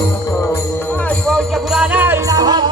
Ay, voy a curar alma,